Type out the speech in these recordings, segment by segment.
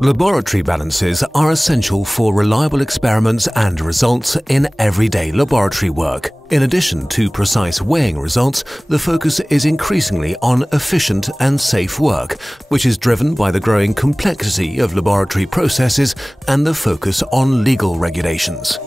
Laboratory balances are essential for reliable experiments and results in everyday laboratory work. In addition to precise weighing results, the focus is increasingly on efficient and safe work, which is driven by the growing complexity of laboratory processes and the focus on legal regulations.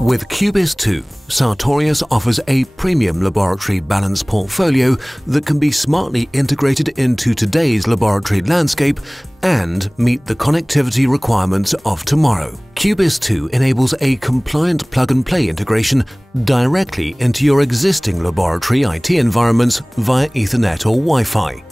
With Cubis 2, Sartorius offers a premium laboratory balance portfolio that can be smartly integrated into today's laboratory landscape and meet the connectivity requirements of tomorrow. Cubis 2 enables a compliant plug-and-play integration directly into your existing laboratory IT environments via Ethernet or Wi-Fi,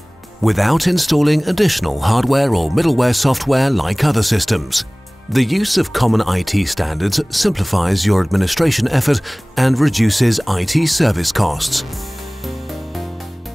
without installing additional hardware or middleware software like other systems. The use of common IT standards simplifies your administration effort and reduces IT service costs.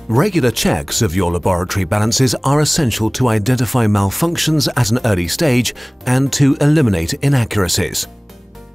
Regular checks of your laboratory balances are essential to identify malfunctions at an early stage and to eliminate inaccuracies.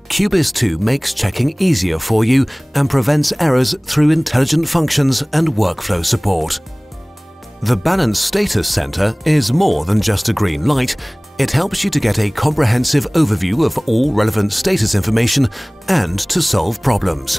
Cubis 2 makes checking easier for you and prevents errors through intelligent functions and workflow support. The Balance Status Center is more than just a green light, it helps you to get a comprehensive overview of all relevant status information and to solve problems.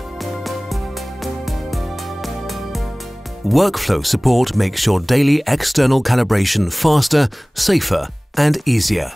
Workflow support makes your daily external calibration faster, safer and easier.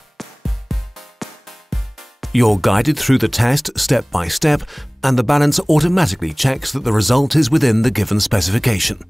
You're guided through the test step by step and the balance automatically checks that the result is within the given specification.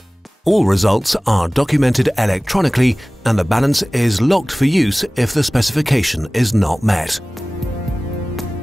All results are documented electronically and the balance is locked for use if the specification is not met.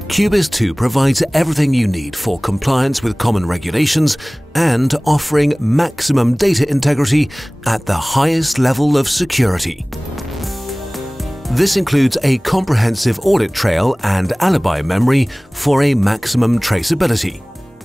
Cubis 2 provides everything you need for compliance with common regulations and offering maximum data integrity at the highest level of security. This includes a comprehensive audit trail and alibi memory for a maximum traceability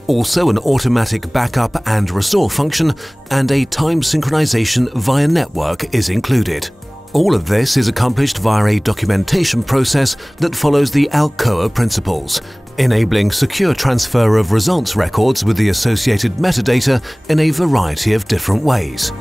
also an automatic backup and restore function, and a time synchronization via network is included. All of this is accomplished via a documentation process that follows the Alcoa principles, enabling secure transfer of results records with the associated metadata in a variety of different ways.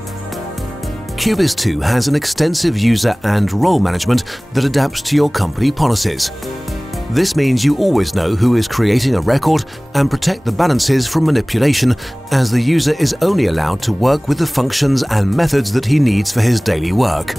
Cubis 2 has an extensive user and role management that adapts to your company policies. This means you always know who is creating a record and protect the balances from manipulation as the user is only allowed to work with the functions and methods that he needs for his daily work.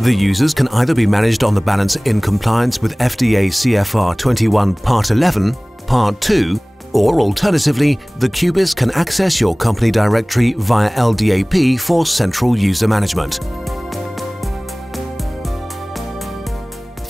The users can either be managed on the balance in compliance with FDA CFR 21 Part 11, Part 2, or alternatively, the Cubis can access your company directory via LDAP for central user management.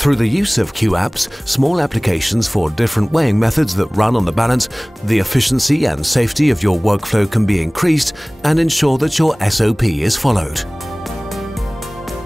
Through the use of QApps, small applications for different weighing methods that run on the balance, the efficiency and safety of your workflow can be increased and ensure that your SOP is followed.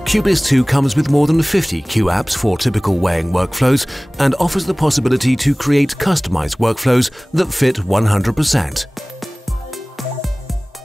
Cubis 2 comes with more than 50 QApps for typical weighing workflows and offers the possibility to create customized workflows that fit 100%.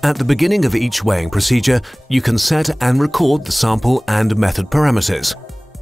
At the beginning of each weighing procedure, you can set and record the sample and method parameters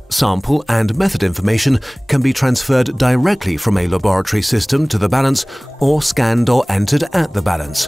sample and method information can be transferred directly from a laboratory system to the balance or scanned or entered at the balance.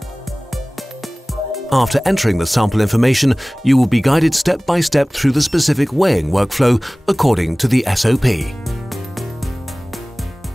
After entering the sample information, you will be guided step by step through the specific weighing workflow according to the SOP.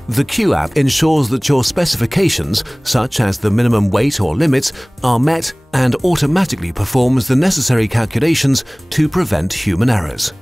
The QApp ensures that your specifications, such as the minimum weight or limits, are met and automatically performs the necessary calculations to prevent human errors.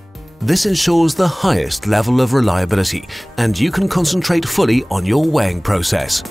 This ensures the highest level of reliability and you can concentrate fully on your weighing process.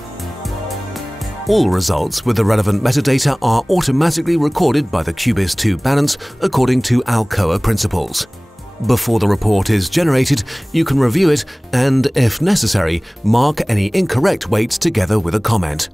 All results with the relevant metadata are automatically recorded by the Cubis 2 balance according to Alcoa principles. Before the report is generated, you can review it and, if necessary, mark any incorrect weights together with a comment.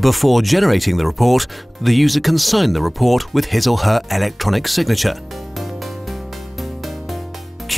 Before generating the report, the user can sign the report with his or her electronic signature.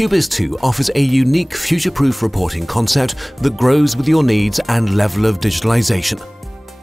Cubis 2 offers a unique future-proof reporting concept that grows with your needs and level of digitalization.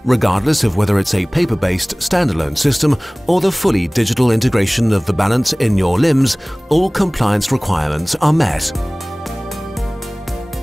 Regardless of whether it's a paper-based standalone system or the fully digital integration of the balance in your LIMS, all compliance requirements are met.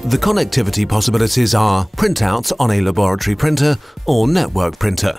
The connectivity possibilities are printouts on a laboratory printer or network printer.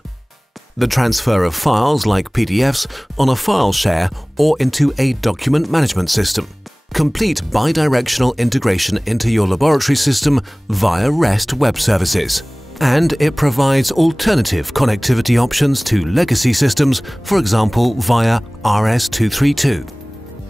the transfer of files like PDFs on a file share or into a document management system, complete bidirectional integration into your laboratory system via REST web services, and it provides alternative connectivity options to legacy systems, for example via RS-232.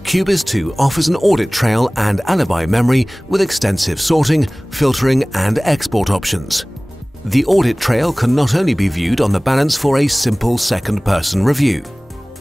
Cubis 2 offers an audit trail and alibi memory with extensive sorting, filtering and export options. The audit trail can not only be viewed on the balance for a simple second-person review.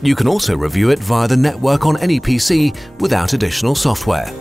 You can also review it via the network on any PC without additional software.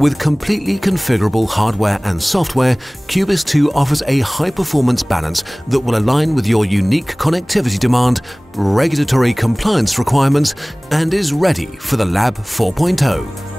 With completely configurable hardware and software, Cubis 2 offers a high-performance balance that will align with your unique connectivity demand, regulatory compliance requirements, and is ready for the Lab 4.0.